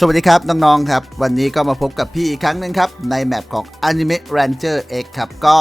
สวัสดีครับ น้องๆครับ วันนี้ก็มาพบกับพี่อีกครั้งหนึ่งครับ ในแมปของ Anime Ranger X ครับ ก็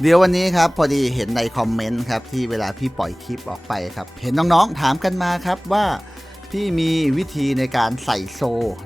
เดี๋ยววันนี้ครับ พอดีเห็นในคอมเมนต์ครับ ที่เวลาพี่ปล่อยคลิปออกไปครับ เห็นน้องๆถามกันมาครับว่าพี่มีวิธีในการใส่โซ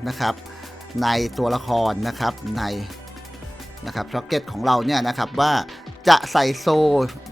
นะครับ ในตัวละครนะครับในนะครับช็อกเก็ตของเราเนี่ยนะครับว่าจะใส่โซ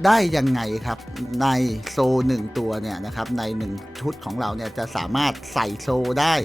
ได้ยังไงครับ ในโซหนึ่งตัวเนี่ยนะครับในหนึ่งชุดของเราเนี่ยจะสามารถใส่โซได้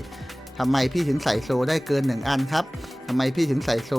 ทำไมพี่ถึงใส่โซได้เกิน 1 อันครับทำไมพี่ถึงใส่โซ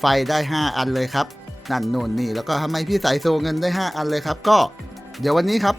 ไฟได้ 5 อันเลยครับนั่นโน่นนี่แล้วก็ทำไมพี่ใส่โซเงินได้ 5 อันเลยครับ ก็เดี๋ยววันนี้ครับ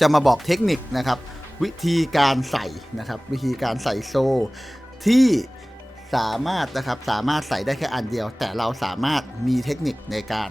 จะมาบอกเทคนิคนะครับ วิธีการใส่นะครับ วิธีการใส่โซที่สามารถนะครับสามารถใส่ได้แค่อันเดียว แต่เราสามารถมีเทคนิคในการ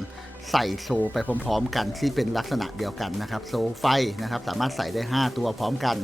ใส่โซไปพร้อม ๆ กันที่เป็นลักษณะเดียวกันนะครับ โซไฟนะครับ สามารถใส่ได้ 5 ตัวพร้อมกัน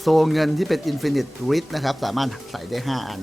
โซเงินที่เป็น Infinite r i d นะครับ สามารถใส่ได้ 5 อัน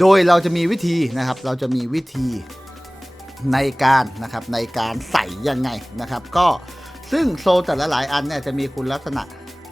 โดยเราจะมีวิธีนะครับ เราจะมีวิธีในการนะครับในการใส่ยังไงนะครับ ก็ซึ่งโซแต่ละหลายอันเนี่ยจะมีคุณลักษณะ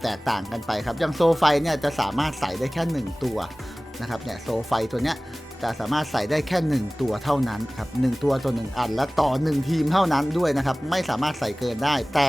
แตกต่างกันไปครับ อย่างโซไฟเนี่ยจะสามารถใส่ได้แค่ 1 ตัวนะครับเนี่ยโซไฟตัวเนี้ยจะสามารถใส่ได้แค่ 1 ตัวเท่านั้นครับหตัวตัว 1 อันและต่อ 1 ทีมเท่านั้นด้วยนะครับ ไม่สามารถใส่เกินได้ แต่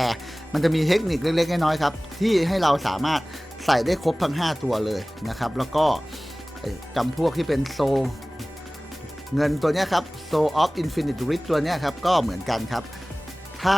มันจะมีเทคนิคเล็กๆน้อยๆครับ ที่ให้เราสามารถ ใส่ได้ครบทั้ง 5 ตัวเลยนะครับ แล้วก็จำพวกที่เป็นโซ เงินตัวนี้ครับ Soul of Infinite Rift ตัวนี้ครับ ก็เหมือนกันครับ ถ้า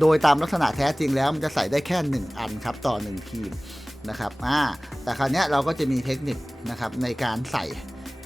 โดยตามลักษณะแท้จริงแล้ว มันจะใส่ได้แค่ 1 อันครับ ต่อ 1 ทีมนะครับอ่าแต่คราวนี้เราก็จะมีเทคนิคนะครับในการใส่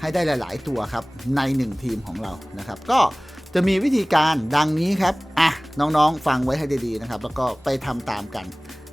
ให้ได้หลาย ๆ ตัวครับ ใน 1 ทีมของเรานะครับ ก็จะมีวิธีการดังนี้ครับ อะ น้อง ๆ ฟังไว้ให้ดี ๆ นะครับ แล้วก็ไปทำตามกัน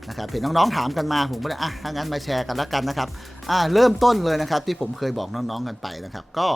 นะครับเห็นน้องๆถามกันมาผมก็เลยอะถ้างั้นมาแชร์กันล้วกันนะครับอ่าเริ่มต้นเลยนะครับที่ผมเคยบอกน้องๆกันไปนะครับ ก็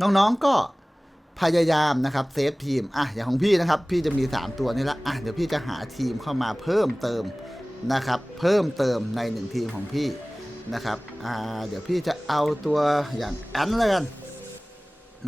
น้องๆก็พยายามนะครับเซฟทีมอะอย่างของพี่นะครับ พี่จะมี 3 ตัวนี่ละอะเดี๋ยวพี่จะหาทีมเข้ามาเพิ่มเติมนะครับ เพิ่มเติมใน 1 ทีมของพี่นะครับอ่าเดี๋ยวพี่จะเอาตัวอย่างแอนแล้วกัน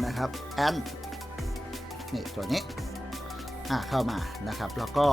นะครับแอนนี่ตัวนี้อะเข้ามานะครับ แล้วก็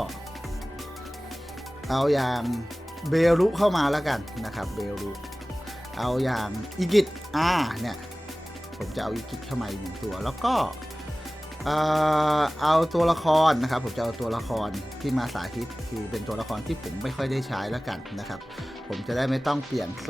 เอาอย่างเบรุเข้ามาแล้วกันนะครับเบรุเอาอย่างอีกิตอ่าเนี่ยผมจะเอาอีกิจเข้ามาอีกหนึ่งตัว แล้วก็เอ่อเอาตัวละครนะครับ ผมจะเอาตัวละครที่มาสาธิตคือเป็นตัวละครที่ผมไม่ค่อยได้ใช้แล้วกันนะครับ ผมจะได้ไม่ต้องเปลี่ยนโซ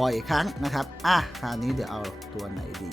บ่อยครั้งนะครับอะคราวนี้เดี๋ยวเอาตัวไหนดี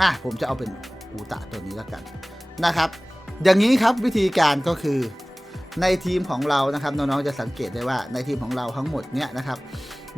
อะผมจะเอาเป็นอูตะตัวนี้แล้วกันนะครับ อย่างนี้ครับวิธีการก็คือ ในทีมของเรานะครับน้องๆจะสังเกตได้ว่าในทีมของเราทั้งหมดเนี่ยนะครับ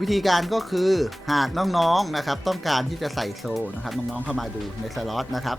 วิธีการก็คือหากน้องๆนะครับต้องการที่จะใส่โซนะครับน้องๆเข้ามาดูในสล็อตนะครับ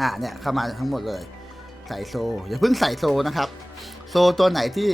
อ่าเนี่ยเข้ามาทั้งหมดเลยใส่โซอย่าเพิ่งใส่โซนะครับ โซตัวไหนที่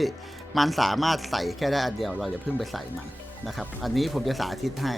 มันสามารถใส่แค่ได้อันเดียวเราอย่าเพิ่งไปใส่มันนะครับ อันนี้ผมจะสาธิตให้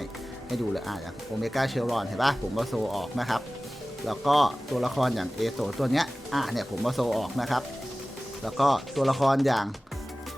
ให้ดูเลยอ่าอย่างโอเมก้าเชลรอนเห็นปะผมก็โซออกนะครับ แล้วก็ตัวละครอย่างเอโตตัวเนี้ยอ่าเนี่ยผมก็โซออกนะครับ แล้วก็ตัวละครอย่าง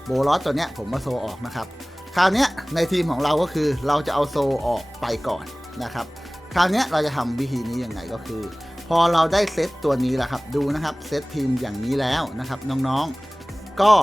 โบลอสตัวเนี้ยผมก็โซออกนะครับ คราวนี้ในทีมของเราก็คือเราจะเอาโซออกไปก่อนนะครับ คราวนี้เราจะทำวิธีนี้ยังไงก็คือ พอเราได้เซตตัวนี้แล้วครับดูนะครับเซตทีมอย่างนี้แล้วนะครับน้องๆก็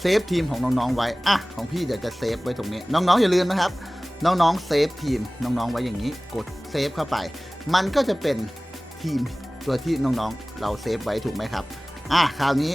เซฟทีมของน้องๆไว้อะของพี่เดี๋ยวจะเซฟไว้ตรงนี้ น้องๆอย่าลืมนะครับ น้องๆเซฟทีมน้องๆไว้อย่างนี้ กดเซฟเข้าไป มันก็จะเป็นทีมตัวที่น้องๆ เราเซฟไว้ถูกไหมครับ อะคราวนี้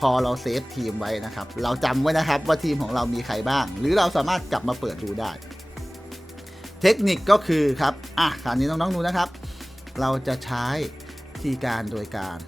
พอเราเซฟทีมไว้นะครับ เราจำไว้นะครับว่าทีมของเรามีใครบ้าง หรือเราสามารถกลับมาเปิดดูได้ เทคนิคก็คือครับอะคราวนี้น้องๆดูนะครับ เราจะใช้วิธีการโดยการ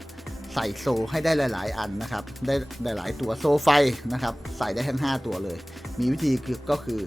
ใส่โซให้ได้หลาย ๆ อันนะครับ ได้หลาย ๆ ตัวโซไฟนะครับ ใส่ได้ทั้ง 5 ตัวเลย มีวิธีคือก็คือ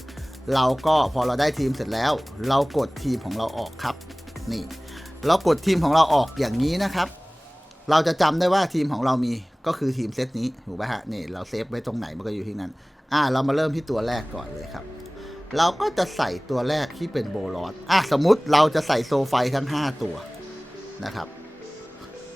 เราก็พอเราได้ทีมเสร็จแล้ว เรากดทีมของเราออกครับ นี่ เรากดทีมของเราออกอย่างนี้นะครับ เราจะจำได้ว่าทีมของเรามีก็คือทีมเซตนี้ถูกไหมฮะนี่เราเซฟไว้ตรงไหนมันก็อยู่ที่นั้น อ่า เรามาเริ่มที่ตัวแรกก่อนเลยครับ เราก็จะใส่ตัวแรกที่เป็นโบลอสอะสมมุติเราจะใส่โซไฟทั้ง 5 ตัวนะครับ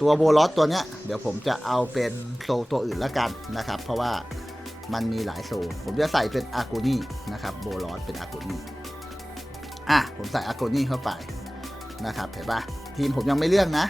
ตัวโบลอสตัวเนี้ยเดี๋ยวผมจะเอาเป็นโซตัวอื่นล้วกันนะครับ เพราะว่ามันมีหลายโซ ผมจะใส่เป็นอากูนี่นะครับโบลอสเป็นอากูนี่อะผมใส่อากูนี่เข้าไปนะครับเห็นปะทีมผมยังไม่เลือกนะ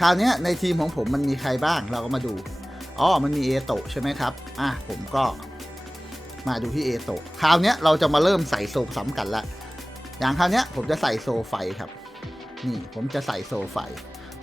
คราวนี้ในทีมของผมมันมีใครบ้างเราก็มาดูอ๋อมันมีเอโตะใช่ไหมครับอะผมก็มาดูที่เอโตะคราวนี้เราจะมาเริ่มใส่โซซ้ำกันละอย่างคราวนี้ผมจะใส่โซไฟครับนี่ผมจะใส่โซไฟ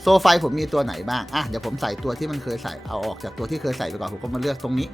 โซไฟผมมีตัวไหนบ้าง อะ เดี๋ยวผมใส่ตัวที่มันเคยใส่ เอาออกจากตัวที่เคยใส่ไปก่อน ผมก็มาเลือกตรงนี้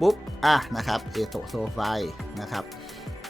ปุ๊บ อะ นะครับ เอโตโซไฟนะครับ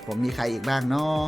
ผมมีใครอีกบ้างเนาะ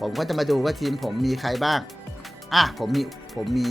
ผมก็จะมาดูว่าทีมผมมีใครบ้าง อะผมมีผมมี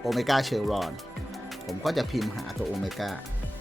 โอเมก้าเชลรอนผมก็จะพิมพ์หาตัวโอเมก้า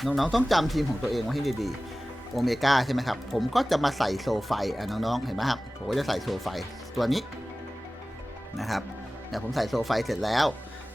น้องๆ ต้องจำทีมของตัวเองไว้ให้ดีๆโอเมก้าใช่ไหมครับ ผมก็จะมาใส่โซไฟอะน้องๆ เห็นไหมครับ ผมก็จะใส่โซไฟตัวนี้นะครับเนี่ยผมใส่โซไฟเสร็จแล้ว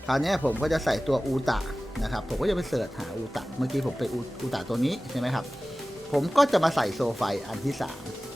คราวนี้ผมก็จะใส่ตัวอูตะนะครับ ผมก็จะไปเสิร์ชหาอูตะเมื่อกี้ผมไปอูอูตะตัวนี้ใช่ไหมครับ ผมก็จะมาใส่โซไฟอันที่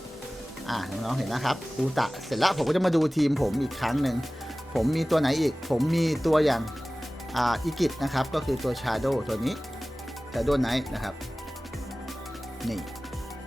3 อ่าน้องๆ เห็นนะครับอูตะเสร็จแล้วผมก็จะมาดูทีมผมอีกครั้งหนึ่ง ผมมีตัวไหนอีก ผมมีตัวอย่างอ่าอิกิตนะครับ ก็คือตัวชาโดตัวนี้ชาโดไนท์นะครับ นี่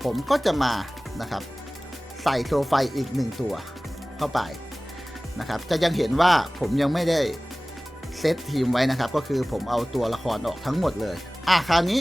ผมก็จะมานะครับ ใส่โซไฟอีกหนึ่งตัวเข้าไปนะครับ จะยังเห็นว่าผมยังไม่ได้เซตทีมไว้นะครับ ก็คือผมเอาตัวละครออกทั้งหมดเลย อะคราวนี้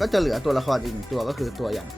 ก็จะเหลือตัวละครอีกหนึ่งตัวก็คือตัวอย่าง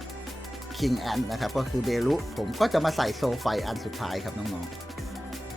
King Ant นะครับ ก็คือเบรุผมก็จะมาใส่โซไฟอันสุดท้ายครับน้องๆ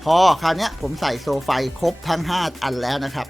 พอคราวนี้ผมใส่โซไฟครบทั้ง 5 อันแล้วนะครับ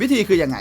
วิธีคือยังไง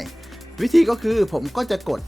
วิธีก็คือผมก็จะกด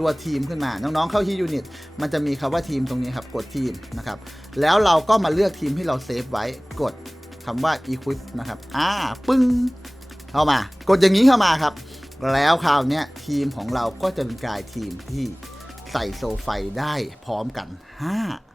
ตัวทีมขึ้นมา น้องๆเข้าที่ยูนิต มันจะมีคำว่าทีมตรงนี้ครับ กดทีมนะครับ แล้วเราก็มาเลือกทีมที่เราเซฟไว้ กดคำว่า equip นะครับ อ่า ปึ้ง เข้ามา กดอย่างนี้เข้ามาครับ แล้วคราวนี้ทีมของเราก็จะเป็นกลายทีมที่ใส่โซไฟได้พร้อมกัน 5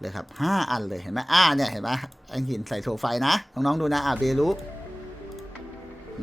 เลยครับ5อันเลยเห็นไหมอ่าเนี่ยเห็นไหมอังหินใส่โซไฟนะน้องๆดูนะอ่าเบรุ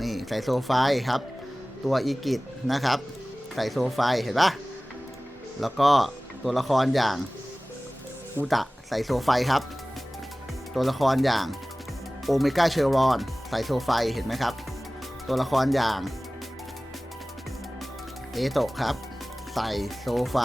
นี่ใส่โซไฟครับ ตัวอีกิตนะครับ ใส่โซไฟเห็นปะแล้วก็ตัวละครอย่างอูตะใส่โซไฟครับ ตัวละครอย่างโอเมก้าเชลรอนใส่โซไฟเห็นไหมครับ ตัวละครอย่างเอโตะครับ ใส่โซไฟ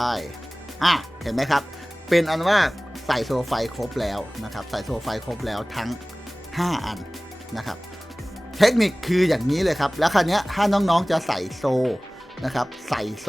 อะเห็นไหมครับ เป็นอันว่า ใส่โซไฟครบแล้วนะครับใส่โซไฟครบแล้วทั้ง 5 อันนะครับ เทคนิคคืออย่างนี้เลยครับ แล้วคราวนี้ถ้าน้องๆจะใส่โซนะครับใส่โซ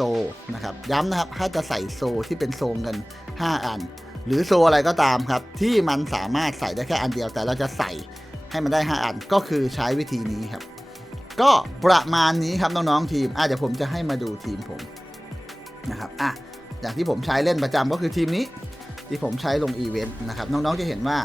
นะครับย้ำนะครับถ้าจะใส่โซที่เป็นโซเงิน 5 อัน หรือโซอะไรก็ตามครับ ที่มันสามารถใส่ได้แค่อันเดียวแต่เราจะใส่ให้มันได้ 5 อันก็คือใช้วิธีนี้ครับ ก็ประมาณนี้ครับน้องๆทีมอะเดี๋ยวผมจะให้มาดูทีมผมนะครับอะอย่างที่ผมใช้เล่นประจำก็คือทีมนี้ ที่ผมใช้ลงอีเวนต์นะครับน้องๆจะเห็นว่า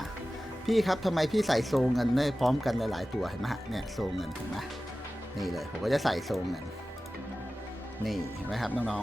พี่ครับทำไมพี่ใส่โซเงินได้พร้อมกันหลายๆตัวเห็นไหมฮะเนี่ยโซเงินเห็นไหมนี่เลยผมก็จะใส่โซเงินนี่เห็นไหมครับน้อง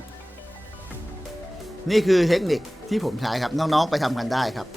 ๆ นี่คือเทคนิคที่ผมใช้ครับน้องๆไปทำกันได้ครับ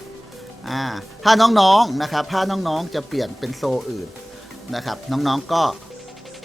อ่าถ้าน้องๆนะครับถ้าน้องๆจะเปลี่ยนเป็นโซอื่นนะครับ น้องๆก็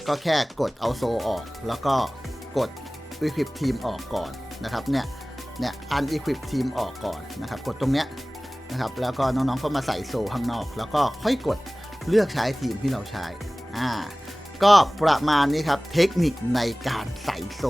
ก็แค่กดเอาโซออก แล้วก็กด equip ทีมออกก่อนนะครับเนี่ย เนี่ย unequip ทีมออกก่อนนะครับ กดตรงเนี้ยนะครับ แล้วก็น้องๆก็มาใส่โซข้างนอก แล้วก็ค่อยกดเลือกใช้ทีมที่เราใช้อ่าก็ประมาณนี้ครับเทคนิคในการใส่โซ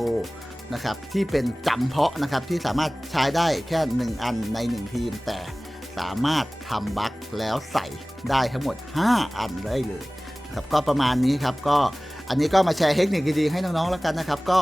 นะครับที่เป็นจำเพาะนะครับที่สามารถใช้ได้แค่ 1 อันใน 1 ทีม แต่สามารถทำบั๊กแล้วใส่ได้ทั้งหมด 5 อันได้เลยนะครับก็ประมาณนี้ครับก็อันนี้ก็มาแชร์เทคนิคดีๆให้น้องๆแล้วกันนะครับ ก็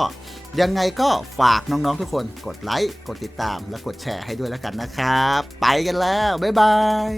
ยังไงก็ฝากน้องๆทุกคนกดไลค์ กดติดตามและกดแชร์ให้ด้วยแล้วกันนะครับ ไปกันแล้ว บ๊ายบาย